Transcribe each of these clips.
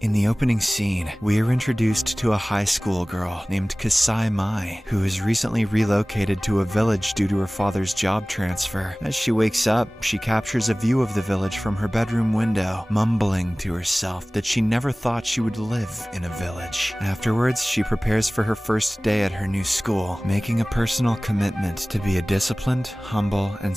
In the opening scene, we are introduced to a high school girl named Kasai Mai, who has recently relocated to a village due to her father's job transfer. As she wakes up, she captures a view of the village from her bedroom window, mumbling to herself that she never thought she would live in a village. Afterwards, she prepares for her first day at her new school, making a personal commitment to be a disciplined, humble, and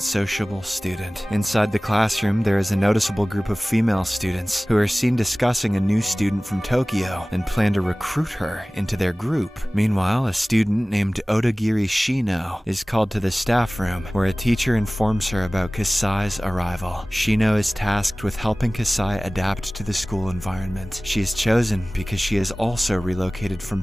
sociable student. Inside the classroom, there is a noticeable group of female students who are seen discussing a new student from Tokyo and plan to recruit her into their group. Meanwhile, a student named Odagiri Shino is called to the staff room where a teacher informs her about Kasai's arrival. Shino is tasked with helping Kasai adapt to the school environment. She is chosen because she is also relocated from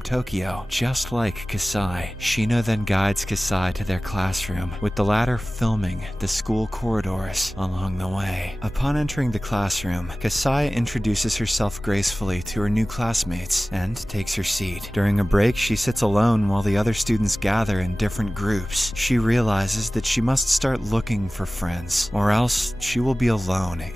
Tokyo, just like Kasai. Shino then guides Kasai to their classroom, with the latter filming the school corridors along the way. Upon entering the classroom, Kasai introduces herself gracefully to her new classmates and takes her seat. During a break, she sits alone while the other students gather in different groups. She realizes that she must start looking for friends, or else she will be alone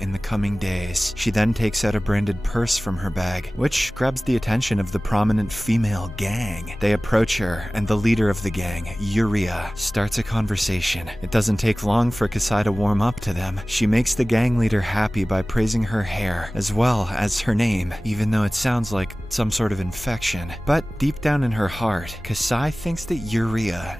in the coming days. She then takes out a branded purse from her bag, which grabs the attention of the prominent female gang. They approach her, and the leader of the gang, Yuria, starts a conversation. It doesn't take long for Kasai to warm up to them. She makes the gang leader happy by praising her hair, as well as her name, even though it sounds like some sort of infection. But deep down in her heart, Kasai thinks that Yuria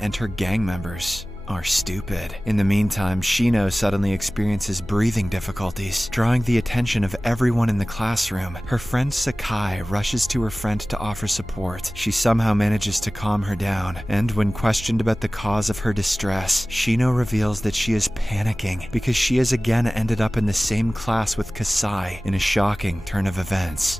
and her gang members are stupid. In the meantime, Shino suddenly experiences breathing difficulties, drawing the attention of everyone in the classroom. Her friend Sakai rushes to her friend to offer support. She somehow manages to calm her down, and when questioned about the cause of her distress, Shino reveals that she is panicking because she has again ended up in the same class with Kasai in a shocking turn of events.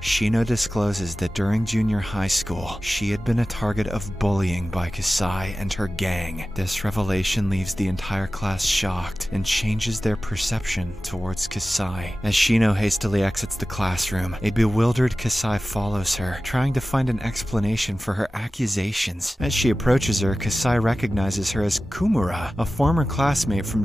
Shino discloses that during junior high school, she had been a target of bullying by Kasai and her gang. This revelation leaves the entire class shocked and changes their perception towards Kasai. As Shino hastily exits the classroom, a bewildered Kasai follows her, trying to find an explanation for her accusations. As she approaches her, Kasai recognizes her as Kumura, a former classmate from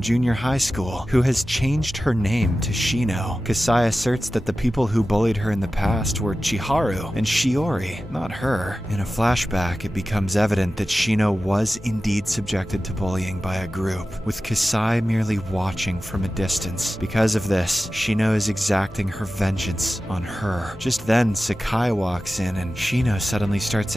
junior high school, who has changed her name to Shino. Kasai asserts that the people who bullied her in the past were Chiharu and Shiori, not her. In a flashback, it becomes evident that Shino was indeed subjected to bullying by a group, with Kasai merely watching from a distance. Because of this, Shino is exacting her vengeance on her. Just then, Sakai walks in and Shino suddenly starts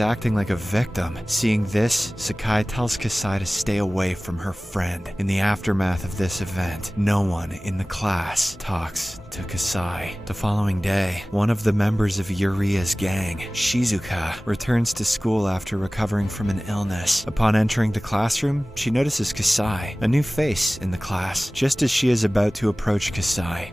acting like a victim. Seeing this, Sakai tells Kasai to stay away from her friend. In the aftermath of this event, no one in the class talks to Kasai. The following day, one of the members of Yuria's gang, Shizuka, returns to school after recovering from an illness. Upon entering the classroom, she notices Kasai, a new face in the class. Just as she is about to approach Kasai,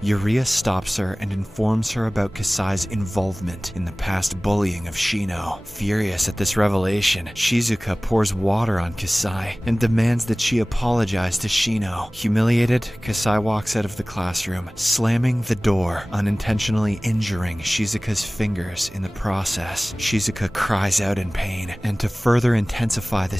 Yuria stops her and informs her about Kasai's involvement in the past bullying of Shino. Furious at this revelation, Shizuka pours water on Kasai and demands that she apologize to Shino. Humiliated, Kasai walks out of the classroom, slamming the door, unintentionally injuring Shizuka's fingers in the process. Shizuka cries out in pain, and to further intensify the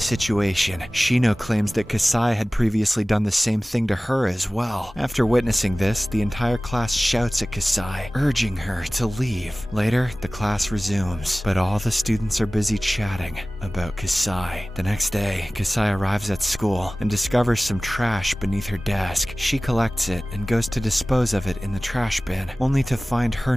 situation, Shino claims that Kasai had previously done the same thing to her as well. After witnessing this, the entire class shouts at Kasai, urging her to leave. Later, the class resumes, but all the students are busy chatting about Kasai. The next day, Kasai arrives at school and discovers some trash beneath her desk. She collects it and goes to dispose of it in the trash bin, only to find her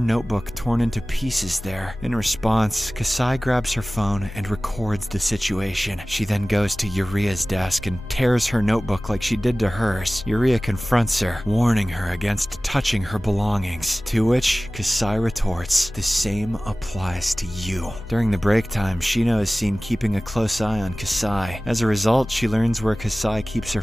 notebook torn into pieces there. In response, Kasai grabs her phone and records the situation. She then goes to Yuria's desk and tears her notebook like she did to hers. Yuria confronts her, warning her against touching her belongings, to which Kasai retorts, the same applies to you. During the break time, Shino is seen keeping a close eye on Kasai. As a result, she learns where Kasai keeps her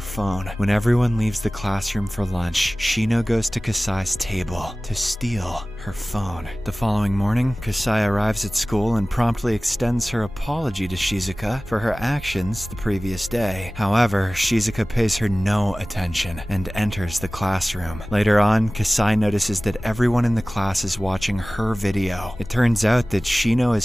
phone. When everyone leaves the classroom for lunch, Shino goes to Kasai's table to steal her phone. The following morning, Kasai arrives at school and promptly extends her apology to Shizuka for her actions the previous day. However, Shizuka pays her no attention and enters the classroom. Later on, Kasai notices that everyone in the class is watching her video. It turns out that Shino has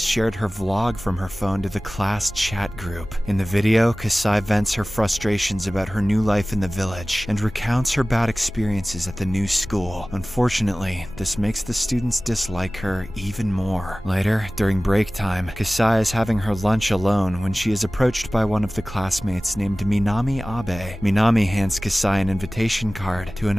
shared her vlog from her phone to the class chat group. In the video, Kasai vents her frustrations about her new life in the village and recounts her bad experiences at the new school. Unfortunately, this makes the students dislike her even more. Later, during break time, Kasai is having her lunch alone when she is approached by one of the classmates named Minami Abe. Minami hands Kasai an invitation card to an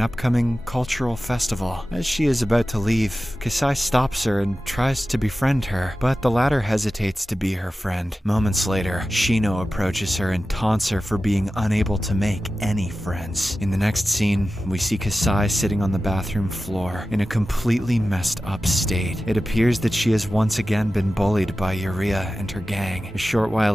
upcoming cultural festival. As she is about to leave, Kasai stops her and tries to befriend her, but the latter hesitates to be her friend. Moments later, Shino approaches her and taunts her for being unable to make any friends. In the next scene, we see Kasai sitting on the bathroom floor in a completely messed up state. It appears that she has once again been bullied by Yuria and her gang. A short while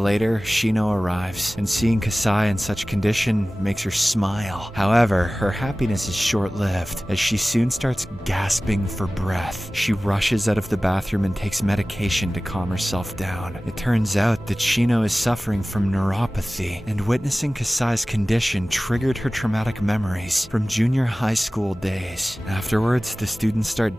later, Shino arrives, and seeing Kasai in such condition makes her smile. However, her happiness is short lived, as she soon starts gasping for breath. She rushes out of the bathroom and takes medication to calm herself down. It turns out that Shino is suffering from neuropathy, and witnessing Kasai's condition triggered her traumatic memories from junior high school days. Afterwards, the students start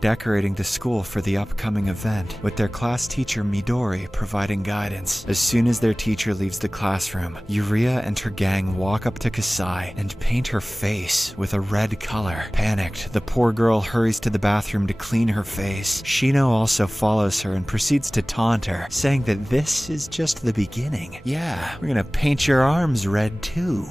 decorating the school for the upcoming event, with their class teacher Midori providing guidance. As soon as their teacher leaves the classroom, Yuria and her gang walk up to Kasai and paint her face with a red color. Panicked, the poor girl hurries to the bathroom to clean her face. Shino also follows her and proceeds to taunt her, saying that this is just the beginning. Yeah, we're gonna paint your arms red too.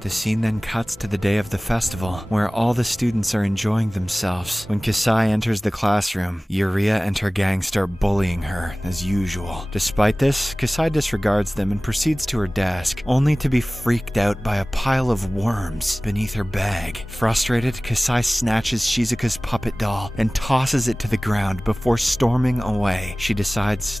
The scene then cuts to the day of the festival, where all the students are enjoying themselves. When Kasai enters the classroom, Yuria and her gang start bullying her, as usual. Despite this, Kasai disregards them and proceeds to her desk, only to be freaked out by a pile of worms beneath her bag. Frustrated, Kasai snatches Shizuka's puppet doll and tosses it to the ground before storming away. She decides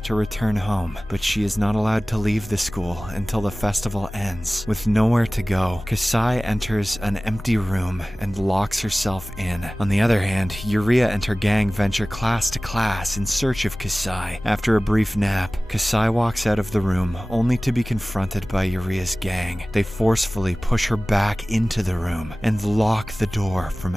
to return home, but she is not allowed to leave the school until the festival ends. With nowhere to go, Kasai enters an empty room and locks herself in. On the other hand, Yuria and her gang venture class to class in search of Kasai. After a brief nap, Kasai walks out of the room only to be confronted by Yuria's gang. They forcefully push her back into the room and lock the door from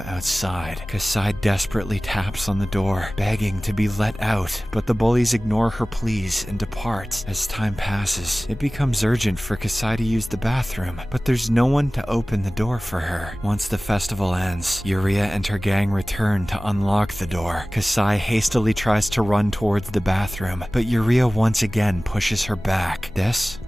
outside. Kasai desperately taps on the door, begging to be let out, but the bullies ignore her pleas and depart. As time passes, it becomes urgent for Kasai to use the bathroom, but there's no one to open the door for her. Once the festival ends, Yuria and her gang return to unlock the door. Kasai hastily tries to run towards the bathroom, but Yuria once again pushes her back. This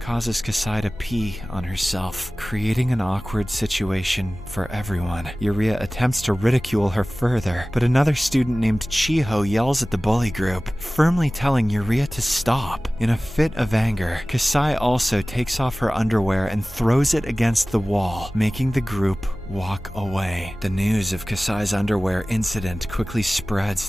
causes Kasai to pee on herself, creating an awkward situation for everyone. Yuria attempts to ridicule her further, but another student named Chiho yells at the bully group, firmly telling Yuria to stop. In a fit of anger, Kasai also takes off her underwear and throws it against the wall, making the group walk away. The news of Kasai's underwear incident quickly spreads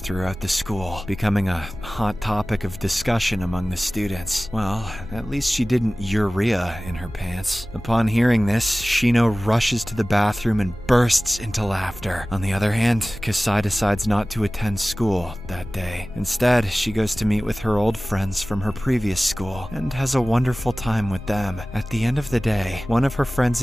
throughout the school, becoming a hot topic of discussion among the students. Well, at least she didn't urea in her pants. Upon hearing this, Shino rushes to the bathroom and bursts into laughter. On the other hand, Kasai decides not to attend school that day. Instead, she goes to meet with her old friends from her previous school and has a wonderful time with them. At the end of the day, one of her friends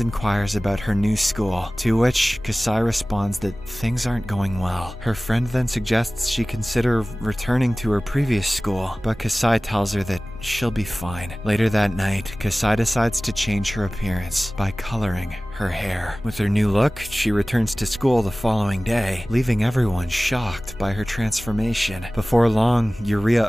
inquires about her new school, to which Kasai responds that things aren't going well. Her friend then suggests she consider returning to her previous school, but Kasai tells her that she'll be fine. Later that night, Kasai decides to change her appearance by coloring her hair. With her new look, she returns to school the following day, leaving everyone shocked by her transformation. Before long, Yuria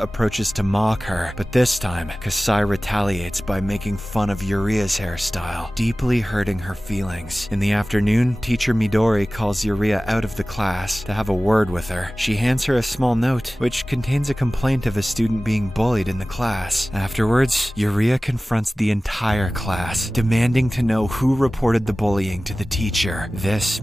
approaches to mock her, but this time, Kasai retaliates by making fun of Yuria's hairstyle, deeply hurting her feelings. In the afternoon, teacher Midori calls Yuria out of the class to have a word with her. She hands her a small note, which contains a complaint of a student being bullied in the class. Afterwards, Yuria confronts the entire class, demanding to know who reported the bullying to the teacher. This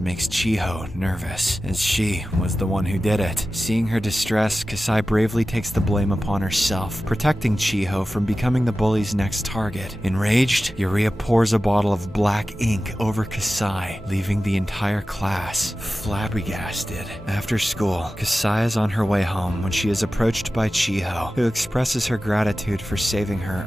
makes Chiho nervous, as she was the one who did it. Seeing her distress, Kasai bravely takes the blame upon herself, protecting Chiho from becoming the bully's next target. Enraged, Yuria pours a bottle of black ink over Kasai, leaving the entire class flabbergasted. After school, Kasai is on her way home when she is approached by Chiho, who expresses her gratitude for for saving her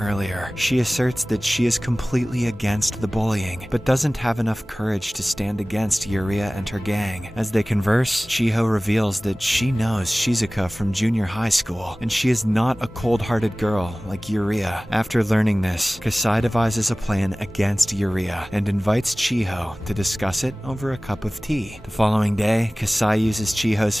earlier. She asserts that she is completely against the bullying, but doesn't have enough courage to stand against Yuria and her gang. As they converse, Chiho reveals that she knows Shizuka from junior high school, and she is not a cold-hearted girl like Yuria. After learning this, Kasai devises a plan against Yuria and invites Chiho to discuss it over a cup of tea. The following day, Kasai uses Chiho's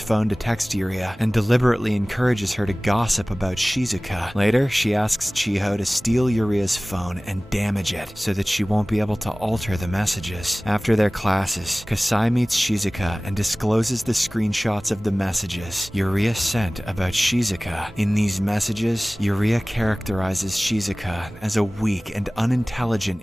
phone to text Yuria and deliberately encourages her to gossip about Shizuka. Later, she asks Chiho to steal Yuria's phone and damage it so that she won't be able to alter the messages. After their classes, Kasai meets Shizuka and discloses the screenshots of the messages Yuria sent about Shizuka. In these messages, Yuria characterizes Shizuka as a weak and unintelligent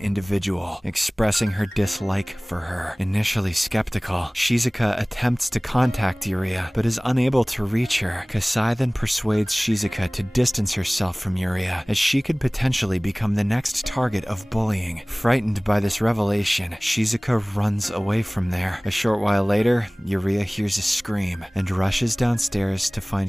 individual, expressing her dislike for her. Initially skeptical, Shizuka attempts to contact Yuria, but is unable to reach her. Kasai then persuades Shizuka to distance herself from Yuria, as she could potentially become the next target of bullying. Frightened by this revelation, Shizuka runs away from there. A short while later, Yuria hears a scream and rushes downstairs to find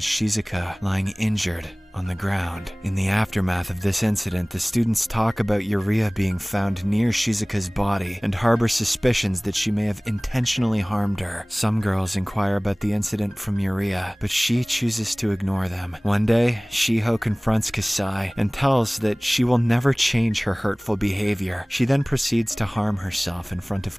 Shizuka lying injured on the ground. In the aftermath of this incident, the students talk about Yuria being found near Shizuka's body and harbor suspicions that she may have intentionally harmed her. Some girls inquire about the incident from Yuria, but she chooses to ignore them. One day, Shiho confronts Kasai and tells that she will never change her hurtful behavior. She then proceeds to harm herself in front of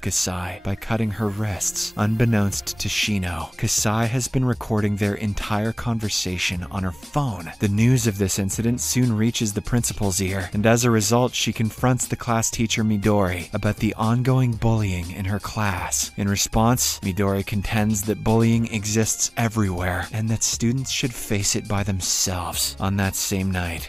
Kasai by cutting her wrists. Unbeknownst to Shino, Kasai has been recording their entire conversation on her phone. The news of this incident soon reaches the principal's ear, and as a result, she confronts the class teacher Midori about the ongoing bullying in her class. In response, Midori contends that bullying exists everywhere and that students should face it by themselves. On that same night,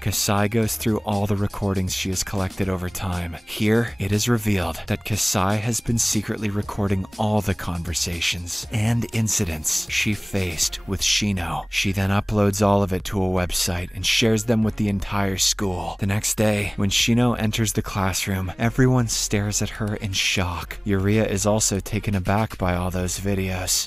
Kasai goes through all the recordings she has collected over time. Here, it is revealed that Kasai has been secretly recording all the conversations and incidents she faced with Shino. She then uploads all of it to a website and shares them with the entire school. The next day, when Shino enters the classroom, everyone stares at her in shock. Yuria is also taken aback by all those videos.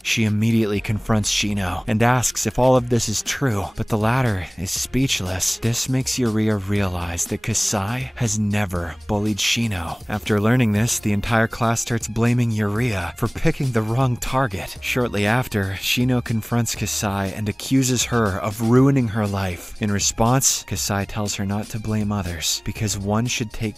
She immediately confronts Shino and asks if all of this is true, but the latter is speechless. This makes Yuria realize that Kasai has never bullied Shino. After learning this, the entire class starts blaming Yuria for picking the wrong target. Shortly after, Shino confronts Kasai and accuses her of ruining her life. In response, Kasai tells her not to blame others because one should take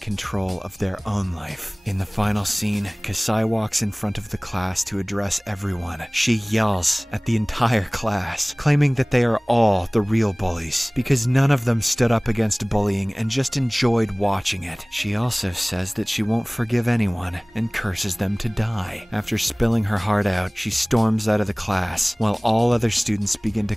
control of their own life. In the final scene, Kasai walks in front of the class to address everyone. She yells at the entire class, claiming that they are all the real bullies because none of them stood up against bullying and just enjoyed watching it. She also says that she won't forgive anyone and curses them to die. After spilling her heart out, she storms out of the class while all other students begin to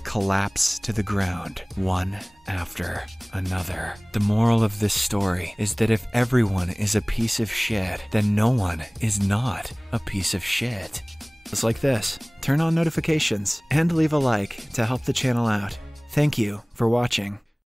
collapse to the ground, one after another. The moral of this story is that if everyone is a piece of shit, then no one is not a piece of shit. Just like this. Turn on notifications and leave a like to help the channel out. Thank you for watching.